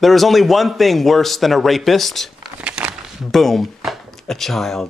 There is only one thing worse than a rapist. Boom. A child.